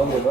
더 내봐.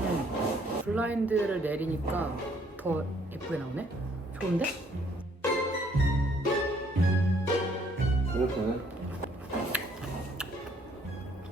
음. 블라인드를 내리니까 더 예쁘게 나오네? 좋은데? 이렇게는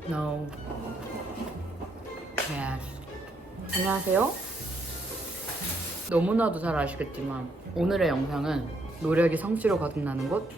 No. Yes. 안녕하세요. 너무나도 잘 아시겠지만 오늘의 영상은 노력이 성취로 거듭나는 곳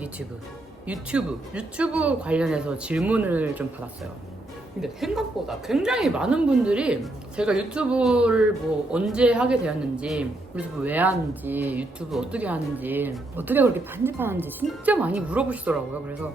유튜브. 유튜브. 유튜브 관련해서 질문을 좀 받았어요. 근데 생각보다 굉장히 많은 분들이 제가 유튜브를 뭐 언제 하게 되었는지 유튜브 왜 하는지 유튜브 어떻게 하는지 어떻게 그렇게 편집하는지 진짜 많이 물어보시더라고요. 그래서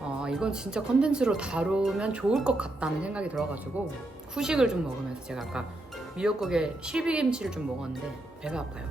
아 이건 진짜 컨텐츠로 다루면 좋을 것 같다는 생각이 들어가지고 후식을 좀 먹으면서 제가 아까 미역국에 실비김치를 좀 먹었는데 배가 아파요.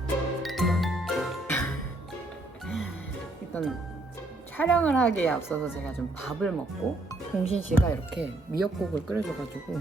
일단 촬영을 하기에 앞서서 제가 좀 밥을 먹고 공신 씨가 이렇게 미역국을 끓여줘가지고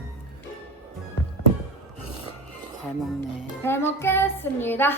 잘 먹네. 잘 먹겠습니다.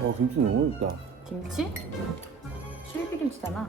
어 김치 너무 맛있다. 김치? 실비김치잖아.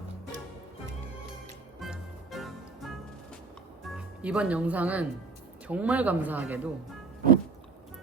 이번 영상은 정말 감사하게도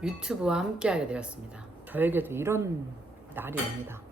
유튜브와 함께하게 되었습니다. 저에게도 이런 날이 옵니다.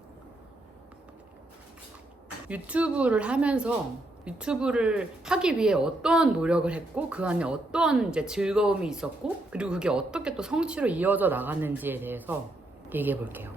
유튜브를 하면서 유튜브를 하기 위해 어떠한 노력을 했고 그 안에 어떠한 이제 즐거움이 있었고 그리고 그게 어떻게 또 성취로 이어져 나갔는지에 대해서 얘기해 볼게요.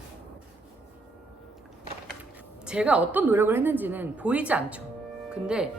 제가 어떤 노력을 했는지는 보이지 않죠. 근데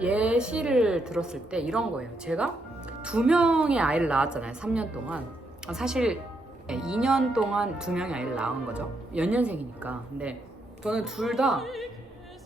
예시를 들었을 때 이런 거예요. 제가 두 명의 아이를 낳았잖아요. 3년 동안. 아, 사실 2년 동안 두 명의 아이를 낳은 거죠. 연년생이니까. 근데 저는 둘 다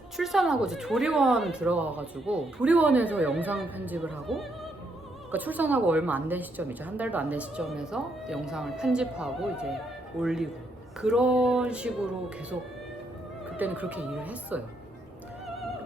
출산하고 이제 조리원 들어가가지고 조리원에서 영상 편집을 하고 그러니까 출산하고 얼마 안 된 시점이죠. 한 달도 안 된 시점에서 영상을 편집하고 이제 올리고 그런 식으로 계속 그때는 그렇게 일을 했어요.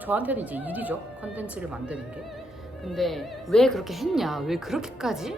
저한테는 이제 일이죠. 컨텐츠를 만드는 게. 근데 왜 그렇게 했냐? 왜 그렇게까지?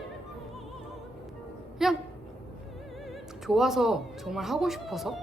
그냥 좋아서 정말 하고 싶어서.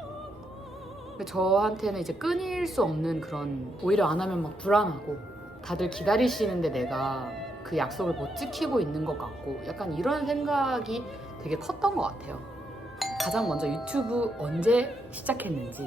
저한테는 이제 끊일 수 없는 그런 오히려 안 하면 막 불안하고 다들 기다리시는데 내가 그 약속을 못 지키고 있는 것 같고 약간 이런 생각이 되게 컸던 것 같아요. 가장 먼저 유튜브 언제 시작했는지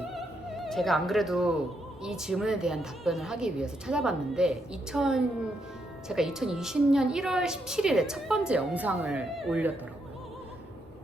제가 안 그래도 이 질문에 대한 답변을 하기 위해서 찾아봤는데 2000 제가 2020년 1월 17일에 첫 번째 영상을 올렸더라고요.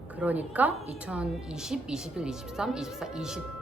그러니까 2020, 21, 23, 24, 20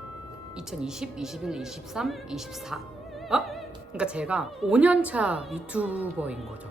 2020, 21, 23, 24. 어? 그러니까 제가 5년차 유튜버인 거죠.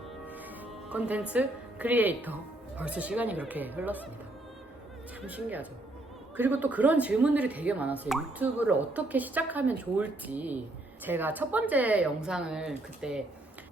컨텐츠 크리에이터. 벌써 시간이 그렇게 흘렀습니다. 참 신기하죠. 그리고 또 그런 질문들이 되게 많았어요. 유튜브를 어떻게 시작하면 좋을지. 제가 첫 번째 영상을 그때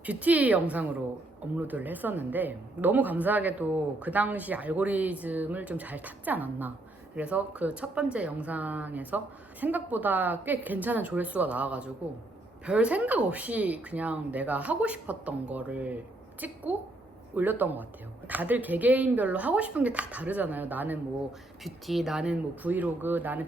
뷰티 영상으로 업로드를 했었는데 너무 감사하게도 그 당시 알고리즘을 좀 잘 탔지 않았나. 그래서 그 첫 번째 영상에서 생각보다 꽤 괜찮은 조회수가 나와가지고 별 생각 없이 그냥 내가 하고 싶었던 거를 찍고 올렸던 것 같아요. 다들 개개인별로 하고 싶은 게 다 다르잖아요. 나는 뭐 뷰티, 나는 뭐 브이로그, 나는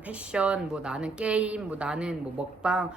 패션, 뭐 나는 게임, 뭐 나는 뭐 먹방.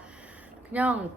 그냥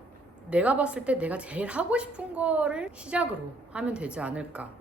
내가 봤을 때 내가 제일 하고 싶은 거를 시작으로 하면 되지 않을까.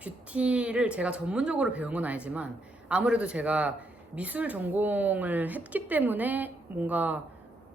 뷰티를 제가 전문적으로 배운 건 아니지만 아무래도 제가 미술 전공을 했기 때문에 뭔가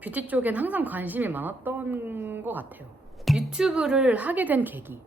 뷰티 쪽엔 항상 관심이 많았던 것 같아요. 유튜브를 하게 된 계기.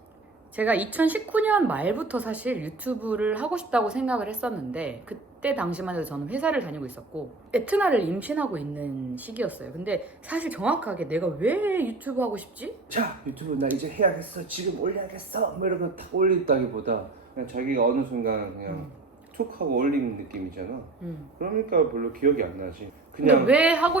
제가 2019년 말부터 사실 유튜브를 하고 싶다고 생각을 했었는데 그때 당시만 해도 저는 회사를 다니고 있었고 에트나를 임신하고 있는 시기였어요. 근데 사실 정확하게 내가 왜 유튜브 하고 싶지? 자 유튜브 나 이제 해야겠어. 지금 올려야겠어. 뭐 이러고 탁 올린다기보다 그냥 자기가 어느 순간 그냥 음. 툭 하고 올리는 느낌이잖아. 음. 그러니까 별로 기억이 안 나지. 근데 그냥 왜 하고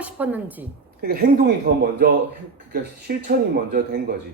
싶었는지 그러니까 행동이 더 먼저 해- 그러니까 실천이 먼저 된 거지.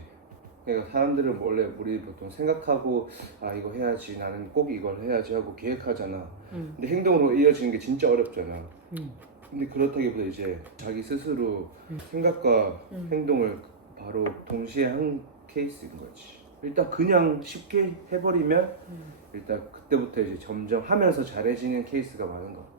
그러니까 사람들은 원래 우리 보통 생각하고 아 이거 해야지 나는 꼭 이걸 해야지 하고 계획하잖아. 음. 근데 행동으로 이어지는 게 진짜 어렵잖아. 음. 근데 그렇다기보다 이제 자기 스스로 음. 생각과 음. 행동을 바로 동시에 한 케이스인 거지. 일단 그냥 쉽게 해버리면 음. 일단 그때부터 이제 점점 하면서 잘해지는 케이스가 많은 것 같아.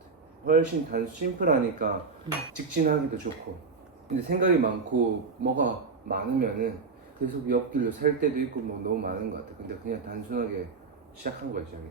훨씬 단 심플하니까 음. 직진하기도 좋고. 근데 생각이 많고 뭐가 많으면은 계속 옆길로 살 때도 있고 뭐 너무 많은 것 같아. 근데 그냥 단순하게 시작한 거지 여기.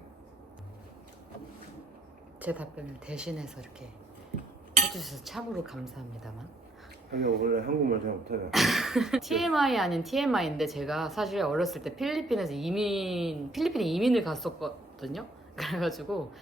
제 답변을 대신해서 이렇게 해주셔서 참으로 감사합니다만 형이 원래 한국말 잘 못하네. TMI 아닌 TMI인데 제가 사실 어렸을 때 필리핀에서 이민 필리핀에 이민을 갔었거든요. 그래가지고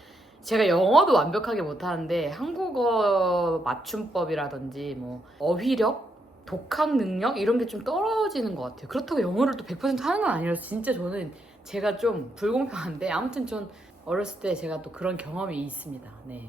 제가 영어도 완벽하게 못하는데 한국어 맞춤법이라든지 뭐 어휘력, 독학 능력 이런 게 좀 떨어지는 것 같아요. 그렇다고 영어를 또 100% 하는 건 아니라서 진짜 저는 제가 좀 불공평한데 아무튼 전 어렸을 때 제가 또 그런 경험이 있습니다. 네.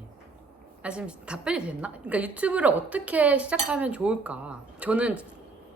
아 지금 답변이 됐나? 그러니까 유튜브를 어떻게 시작하면 좋을까? 저는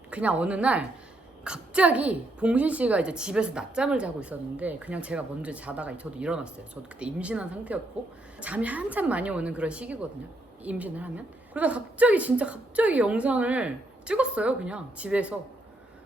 그냥 어느 날 갑자기 봉신 씨가 이제 집에서 낮잠을 자고 있었는데 그냥 제가 먼저 자다가 저도 일어났어요. 저도 그때 임신한 상태였고 잠이 한참 많이 오는 그런 시기거든요. 임신을 하면. 그러다 갑자기 진짜 갑자기 영상을 찍었어요. 그냥 집에서.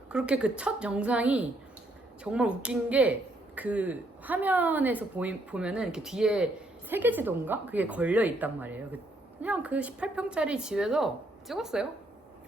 그렇게 그 첫 영상이 정말 웃긴 게 그 화면에서 보이, 보면은 이렇게 뒤에 세계지도인가? 그게 걸려 있단 말이에요. 그- 그냥 그 18평짜리 집에서 찍었어요.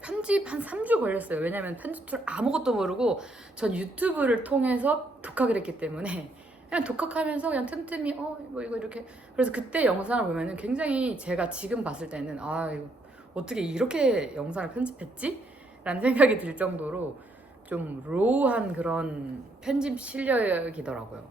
편집 한 3주 걸렸어요. 왜냐면 편집 툴 아무것도 모르고 전 유튜브를 통해서 독학을 했기 때문에 그냥 독학하면서 그냥 틈틈이 어 이거 이거 이렇게 그래서 그때 영상을 보면은 굉장히 제가 지금 봤을 때는 아 이거 어떻게 이렇게 영상을 편집했지? 라는 생각이 들 정도로 좀 로우한 그런 편집 실력이더라고요.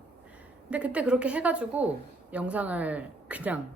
근데 그때 그렇게 해가지고 영상을 그냥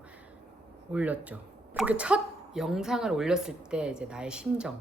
올렸죠. 그렇게 첫 영상을 올렸을 때 이제 나의 심정.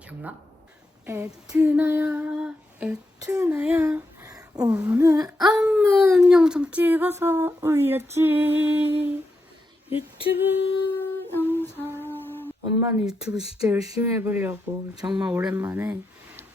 기억나? 에트나야 에트나야. 오늘 엄마는 영상 찍어서 올렸지. 유튜브 영상. 엄마는 유튜브 진짜 열심히 해보려고 정말 오랜만에.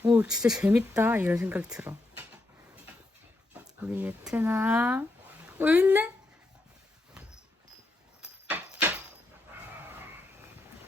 오 진짜 재밌다. 이런 생각이 들어. 우리 에트나 어 있네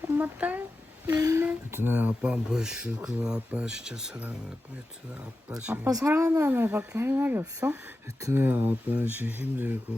엄마 딸 여기 있네 예트나 아빠 안 보여주고 아빠 진짜 사랑하고 예트나 아빠 지금 아빠 사랑한다는 말밖에 할 말이 없어? 예트나 아빠 지금 힘들고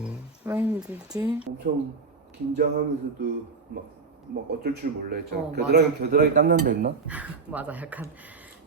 왜 힘들지? 엄청 긴장하면서도 막, 막 어쩔 줄 몰라 했잖아. 어, 겨드랑이 겨드랑이 땀난다 했나? 맞아 약간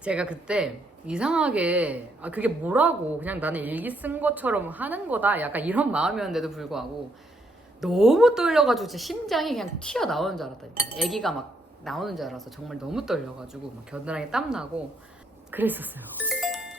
제가 그때 이상하게 아 그게 뭐라고 그냥 나는 일기 쓴 것처럼 하는 거다. 약간 이런 마음이었는데도 불구하고 너무 떨려가지고 제 심장이 그냥 튀어나오는 줄 알았다니까 애기가 막 나오는 줄 알아서 정말 너무 떨려가지고 막 겨드랑이 땀 나고 그랬었어요.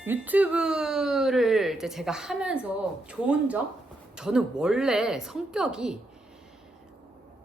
유튜브를 이제 제가 하면서 좋은 점? 저는 원래 성격이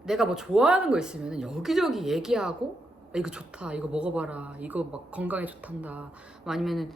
내가 뭐 좋아하는 거 있으면 여기저기 얘기하고 아, 이거 좋다. 이거 먹어봐라. 이거 막 건강에 좋단다. 뭐 아니면은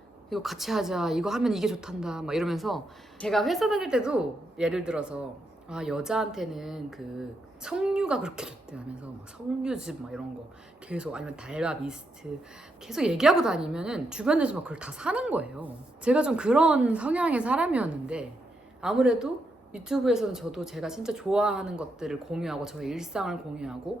이거 같이 하자. 이거 하면 이게 좋단다. 막 이러면서 제가 회사 다닐 때도 예를 들어서 아 여자한테는 그 석류가 그렇게 좋대 하면서 막 석류즙 막 이런 거 계속 아니면 달바 미스트 계속 얘기하고 다니면은 주변에서 막 그걸 다 사는 거예요. 제가 좀 그런 성향의 사람이었는데 아무래도 유튜브에서는 저도 제가 진짜 좋아하는 것들을 공유하고 저의 일상을 공유하고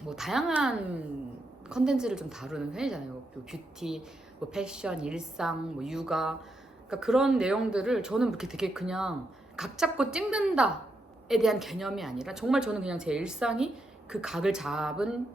뭐 다양한 컨텐츠를 좀 다루는 편이잖아요. 뭐 뷰티, 뭐 패션, 일상, 뭐 육아. 그러니까 그런 내용들을 저는 이렇게 되게 그냥 각 잡고 찍는다에 대한 개념이 아니라 정말 저는 그냥 제 일상이 그 각을 잡은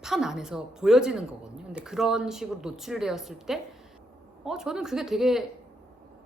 판 안에서 보여지는 거거든요. 근데 그런 식으로 노출되었을 때, 어, 저는 그게 되게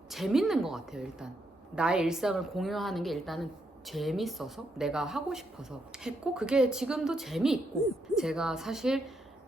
재밌는 것 같아요, 일단. 나의 일상을 공유하는 게 일단은 재밌어서 내가 하고 싶어서 했고 그게 지금도 재미있고 제가 사실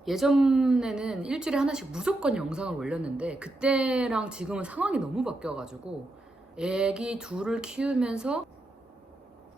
예전에는 일주일에 하나씩 무조건 영상을 올렸는데 그때랑 지금은 상황이 너무 바뀌어가지고 애기 둘을 키우면서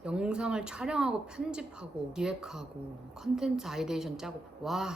영상을 촬영하고 편집하고 기획하고 컨텐츠 아이데이션 짜고 와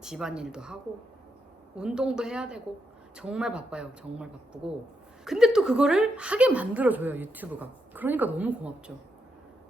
집안일도 하고 운동도 해야 되고 정말 바빠요. 정말 바쁘고. 근데 또 그거를 하게 만들어줘요 유튜브가. 그러니까 너무 고맙죠.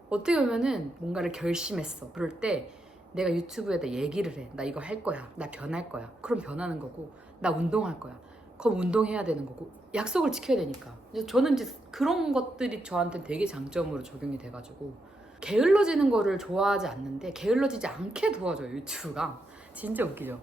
어떻게 보면은 뭔가를 결심했어. 그럴 때 내가 유튜브에다 얘기를 해 나 이거 할 거야. 나 변할 거야. 그럼 변하는 거고 나 운동할 거야. 그럼 운동해야 되는 거고 약속을 지켜야 되니까. 저는 이제 그런 것들이 저한테 되게 장점으로 적용이 돼가지고 게을러지는 거를 좋아하지 않는데 게을러지지 않게 도와줘요 유튜브가. 진짜 웃기죠?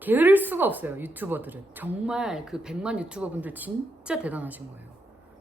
게으를 수가 없어요 유튜버들은. 정말 그 100만 유튜버 분들 진짜 대단하신 거예요.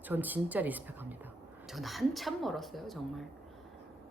전 진짜 리스펙합니다. 저는 한참 멀었어요 정말.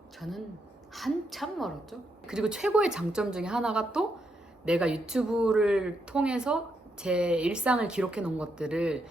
저는 한참 멀었죠 그리고 최고의 장점 중에 하나가 또 내가 유튜브를 통해서 제 일상을 기록해 놓은 것들을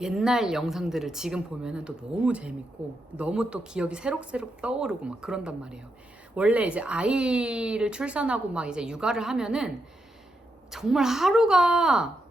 옛날 영상들을 지금 보면은 또 너무 재밌고 너무 또 기억이 새록새록 떠오르고 막 그런단 말이에요. 원래 이제 아이를 출산하고 막 이제 육아를 하면은 정말 하루가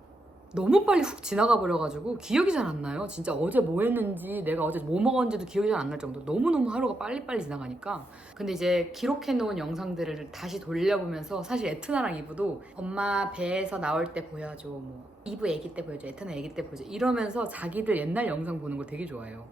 너무 빨리 훅 지나가 버려가지고 기억이 잘 안 나요. 진짜 어제 뭐 했는지 내가 어제 뭐 먹었는지도 기억이 잘 안 날 정도. 너무너무 하루가 빨리빨리 지나가니까. 근데 이제 기록해놓은 영상들을 다시 돌려보면서 사실 에트나랑 이브도 엄마 배에서 나올 때 보여줘. 뭐 이브 애기 때 보여줘. 에트나 애기 때 보여줘. 이러면서 자기들 옛날 영상 보는 거 되게 좋아해요.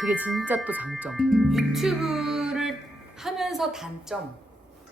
그게 진짜 또 장점. 유튜브를 하면서 단점.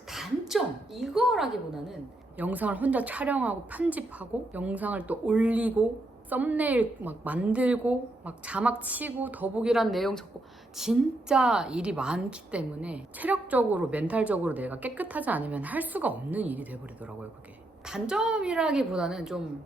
단점 이거라기보다는 영상을 혼자 촬영하고 편집하고 영상을 또 올리고 썸네일 막 만들고 막 자막 치고 더보기란 내용 적고 진짜 일이 많기 때문에 체력적으로 멘탈적으로 내가 깨끗하지 않으면 할 수가 없는 일이 돼버리더라고요 그게. 단점이라기보다는 좀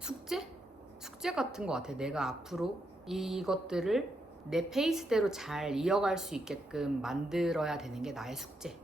숙제? 숙제 같은 것 같아 내가 앞으로. 이것들을 내 페이스대로 잘 이어갈 수 있게끔 만들어야 되는 게 나의 숙제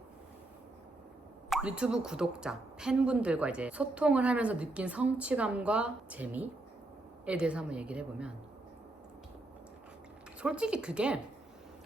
유튜브 구독자, 팬분들과 이제 소통을 하면서 느낀 성취감과 재미에 대해서 한번 얘기를 해보면 솔직히 그게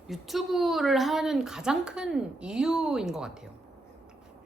유튜브를 하는 가장 큰 이유인 것 같아요.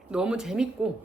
너무 재밌고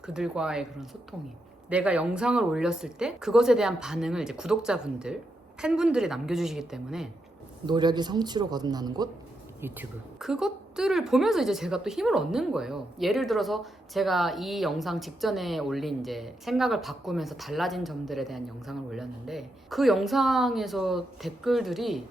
그들과의 그런 소통이 내가 영상을 올렸을 때 그것에 대한 반응을 이제 구독자분들, 팬분들이 남겨주시기 때문에 노력이 성취로 거듭나는 곳 유튜브. 그것 들을 보면서 이제 제가 또 힘을 얻는 거예요. 예를 들어서 제가 이 영상 직전에 올린 이제 생각을 바꾸면서 달라진 점들에 대한 영상을 올렸는데 그 영상에서 댓글들이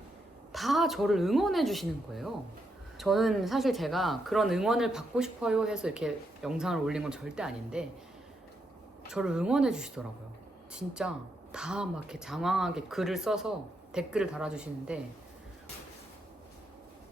다 저를 응원해 주시는 거예요. 저는 사실 제가 그런 응원을 받고 싶어요 해서 이렇게 영상을 올린 건 절대 아닌데 저를 응원해 주시더라고요. 진짜 다 막 이렇게 장황하게 글을 써서 댓글을 달아주시는데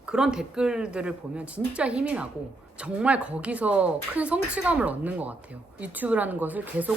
그런 댓글들을 보면 진짜 힘이 나고 정말 거기서 큰 성취감을 얻는 것 같아요. 유튜브라는 것을 계속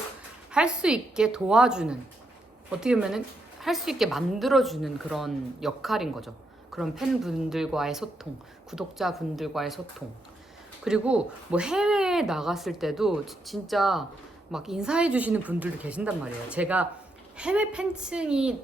할 수 있게 도와주는 어떻게 보면은 할 수 있게 만들어주는 그런 역할인 거죠. 그런 팬분들과의 소통, 구독자분들과의 소통. 그리고 뭐 해외에 나갔을 때도 지- 진짜 막 인사해 주시는 분들도 계신단 말이에요. 제가 해외 팬층이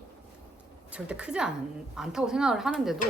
절대 크지 않, 않다고 생각을 하는데도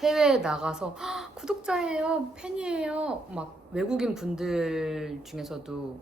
해외에 나가서 "헉, 구독자예요, 팬이에요. 막 외국인 분들 중에서도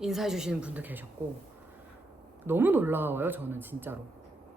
인사해 주시는 분도 계셨고 너무 놀라워요, 저는 진짜로.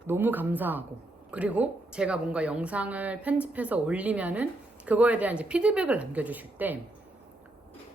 너무 감사하고. 그리고 제가 뭔가 영상을 편집해서 올리면은 그거에 대한 이제 피드백을 남겨주실 때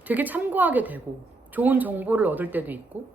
되게 참고하게 되고 좋은 정보를 얻을 때도 있고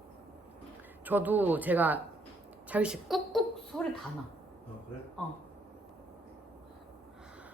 저도 제가 자기 씨 꾹꾹 소리 다 나. 어, 그래? 어.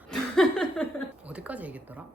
어디까지 얘기했더라?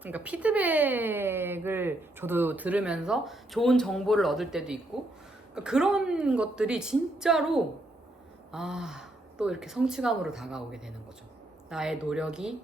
그러니까 피드백을 저도 들으면서 좋은 정보를 얻을 때도 있고 그러니까 그런 것들이 진짜로 아, 또 이렇게 성취감으로 다가오게 되는 거죠. 나의 노력이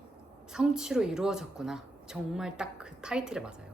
성취로 이루어졌구나. 정말 딱 그 타이틀에 맞아요.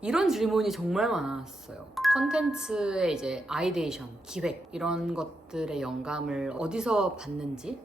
이런 질문이 정말 많았어요. 컨텐츠의 이제 아이데이션, 기획 이런 것들의 영감을 어디서 받는지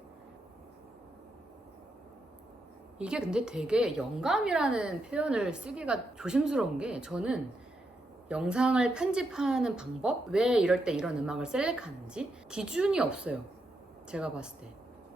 이게 근데 되게 영감이라는 표현을 쓰기가 조심스러운 게 저는 영상을 편집하는 방법, 왜 이럴 때 이런 음악을 셀렉하는지 기준이 없어요. 제가 봤을 때.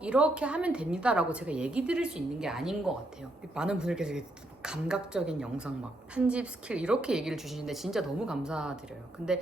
이렇게 하면 됩니다라고 제가 얘기 드릴 수 있는 게 아닌 것 같아요. 많은 분들께서 감각적인 영상 막 편집 스킬 이렇게 얘기를 주시는데 진짜 너무 감사드려요. 근데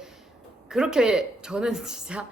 그렇게 저는 진짜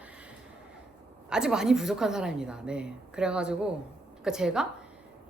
아직 많이 부족한 사람입니다. 네. 그래가지고 그러니까 제가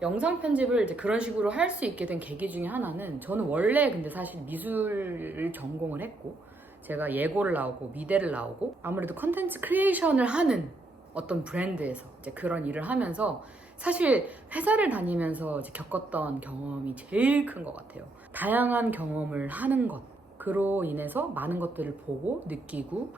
영상 편집을 이제 그런 식으로 할 수 있게 된 계기 중에 하나는 저는 원래 근데 사실 미술을 전공을 했고 제가 예고를 나오고 미대를 나오고 아무래도 컨텐츠 크리에이션을 하는 어떤 브랜드에서 이제 그런 일을 하면서 사실 회사를 다니면서 겪었던 경험이 제일 큰 것 같아요. 다양한 경험을 하는 것. 그로 인해서 많은 것들을 보고 느끼고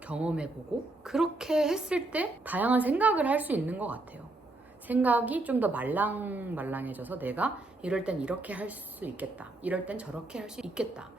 경험해보고 그렇게 했을 때 다양한 생각을 할 수 있는 것 같아요. 생각이 좀 더 말랑말랑해져서 내가 이럴 땐 이렇게 할 수 있겠다. 이럴 땐 저렇게 할 수 있겠다.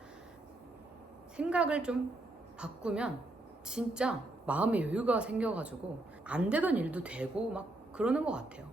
생각을 좀 바꾸면 진짜 마음의 여유가 생겨가지고 안 되던 일도 되고 막 그러는 것 같아요.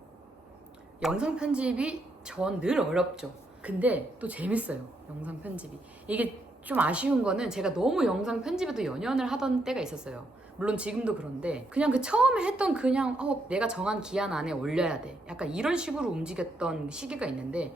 영상 편집이 전 늘 어렵죠. 근데 또 재밌어요. 영상 편집이. 이게 좀 아쉬운 거는 제가 너무 영상 편집에도 연연을 하던 때가 있었어요. 물론 지금도 그런데 그냥 그 처음에 했던 그냥 어 내가 정한 기한 안에 올려야 돼 약간 이런 식으로 움직였던 시기가 있는데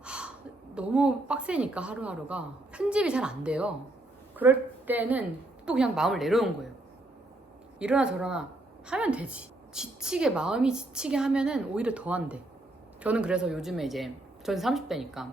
하, 너무 빡세니까 하루하루가 편집이 잘 안 돼요 그럴 때는 또 그냥 마음을 내려놓은 거예요 이러나 저러나 하면 되지 지치게 마음이 지치게 하면은 오히려 더 안 돼 저는 그래서 요즘에 이제 저는 30대니까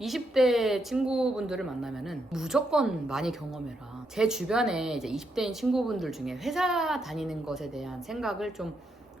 20대 친구분들을 만나면은 무조건 많이 경험해라. 제 주변에 이제 20대인 친구분들 중에 회사 다니는 것에 대한 생각을 좀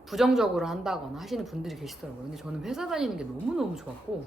부정적으로 한다거나 하시는 분들이 계시더라고요. 근데 저는 회사 다니는 게 너무너무 좋았고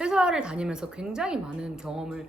회사를 다니면서 굉장히 많은 경험을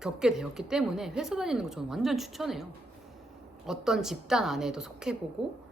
겪게 되었기 때문에 회사 다니는 거 저는 완전 추천해요. 어떤 집단 안에도 속해보고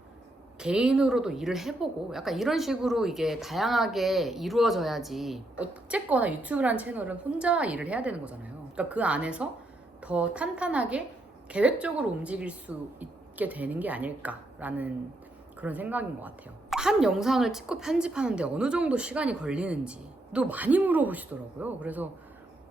개인으로도 일을 해보고 약간 이런 식으로 이게 다양하게 이루어져야지 어쨌거나 유튜브라는 채널은 혼자 일을 해야 되는 거잖아요. 그러니까 그 안에서 더 탄탄하게 계획적으로 움직일 수 있게 되는 게 아닐까라는 그런 생각인 것 같아요. 한 영상을 찍고 편집하는데 어느 정도 시간이 걸리는지도 많이 물어보시더라고요. 그래서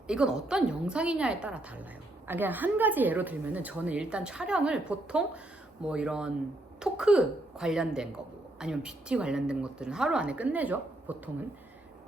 이건 어떤 영상이냐에 따라 달라요. 아, 그냥 한 가지 예로 들면은 저는 일단 촬영을 보통 뭐 이런 토크 관련된 거, 뭐 아니면 뷰티 관련된 것들은 하루 안에 끝내죠, 보통은.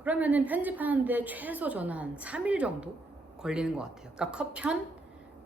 그러면은 편집하는데 최소 저는 한 3일 정도 걸리는 것 같아요. 그러니까 컷 편,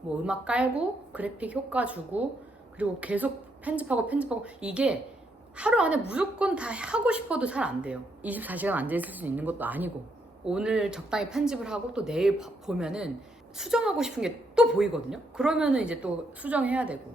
뭐 음악 깔고, 그래픽 효과 주고, 그리고 계속 편집하고 편집하고, 이게 하루 안에 무조건 다 하고 싶어도 잘 안 돼요. 24시간 앉아있을 수 있는 것도 아니고. 오늘 적당히 편집을 하고 또 내일 봐- 보면은 수정하고 싶은 게 또 보이거든요. 그러면은 이제 또 수정해야 되고.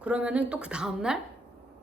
그러면은 또 그 다음날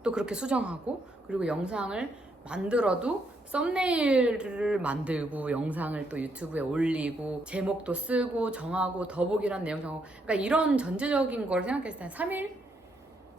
또 그렇게 수정하고 그리고 영상을 만들어도 썸네일을 만들고 영상을 또 유튜브에 올리고 제목도 쓰고 정하고 더보기란 내용 정하고 그러니까 이런 전체적인 걸 생각했을 때 3일?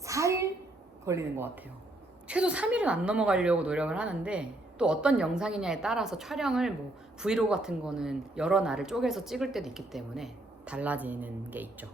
4일 걸리는 것 같아요. 최소 3일은 안 넘어가려고 노력을 하는데 또 어떤 영상이냐에 따라서 촬영을 뭐 브이로그 같은 거는 여러 날을 쪼개서 찍을 때도 있기 때문에 달라지는 게 있죠.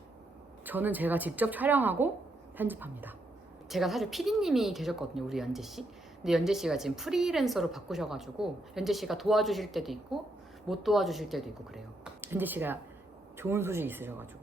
저는 제가 직접 촬영하고 편집합니다. 제가 사실 PD님이 계셨거든요, 우리 연재 씨. 근데 연재 씨가 지금 프리랜서로 바꾸셔가지고 연재 씨가 도와주실 때도 있고 못 도와주실 때도 있고 그래요. 연재 씨가 좋은 소식이 있으셔가지고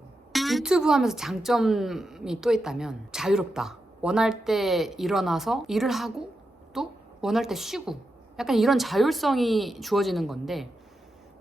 유튜브 하면서 장점이 또 있다면 자유롭다. 원할 때 일어나서 일을 하고 또 원할 때 쉬고 약간 이런 자율성이 주어지는 건데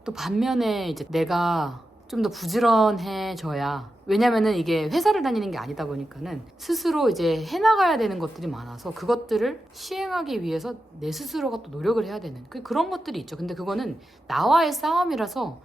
또 반면에 이제 내가 좀 더 부지런해져야 왜냐면은 이게 회사를 다니는 게 아니다 보니까는 스스로 이제 해나가야 되는 것들이 많아서 그것들을 시행하기 위해서 내 스스로가 또 노력을 해야 되는 그- 그런 것들이 있죠. 근데 그거는 나와의 싸움이라서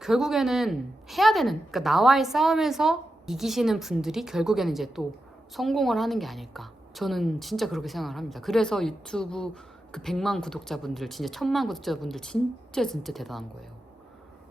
결국에는 해야 되는 그러니까 나와의 싸움에서 이기시는 분들이 결국에는 이제 또 성공을 하는 게 아닐까. 저는 진짜 그렇게 생각을 합니다. 그래서 유튜브 그 100만 구독자분들 진짜 1000만 구독자분들 진짜 진짜 대단한 거예요.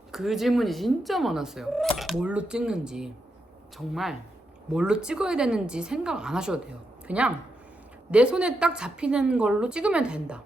그 질문이 진짜 많았어요. 뭘로 찍는지 정말 뭘로 찍어야 되는지 생각 안 하셔도 돼요. 그냥 내 손에 딱 잡히는 걸로 찍으면 된다.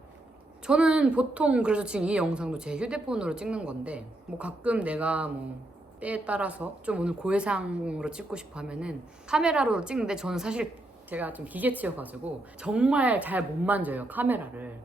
저는 보통 그래서 지금 이 영상도 제 휴대폰으로 찍는 건데 뭐 가끔 내가 뭐 때에 따라서 좀 오늘 고해상으로 찍고 싶어 하면은 카메라로 찍는데 저는 사실 제가 좀 기계치여가지고 정말 잘 못 만져요 카메라를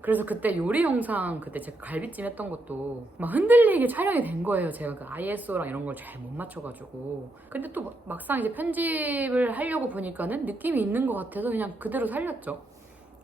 그래서 그때 요리 영상 그때 제가 갈비찜 했던 것도 막 흔들리게 촬영이 된 거예요. 제가 그 ISO랑 이런 걸 잘 못 맞춰가지고. 근데 또 막- 막상 이제 편집을 하려고 보니까는 느낌이 있는 것 같아서 그냥 그대로 살렸죠.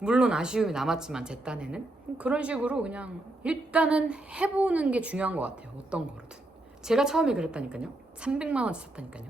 물론 아쉬움이 남았지만 제 딴에는. 그런 식으로 그냥 일단은 해보는 게 중요한 것 같아요. 어떤 거로든. 제가 처음에 그랬다니까요. 300만 원치 샀다니까요.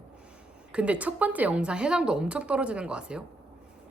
근데 첫 번째 영상 해상도 엄청 떨어지는 거 아세요?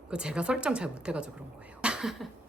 그 제가 설정 잘 못해가지고 그런 거예요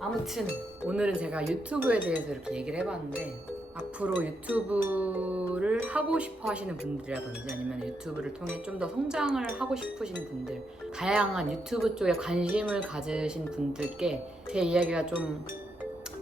아무튼 오늘은 제가 유튜브에 대해서 이렇게 얘기를 해봤는데 앞으로 유튜브를 하고 싶어 하시는 분들이라든지 아니면 유튜브를 통해 좀 더 성장을 하고 싶으신 분들 다양한 유튜브 쪽에 관심을 가지신 분들께 제 이야기가 좀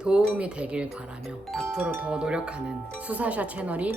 도움이 되길 바라며 앞으로 더 노력하는 수사샤 채널이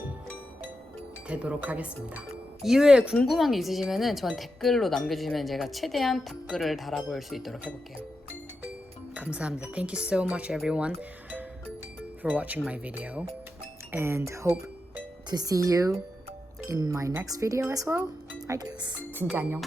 되도록 하겠습니다. 이외에 궁금한 게 있으시면은 전 댓글로 남겨주시면 제가 최대한 답글을 달아볼 수 있도록 해볼게요. 감사합니다. Thank you so much everyone for watching my video and hope to see you in my next video as well. I guess. 진짜 안녕.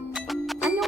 안녕.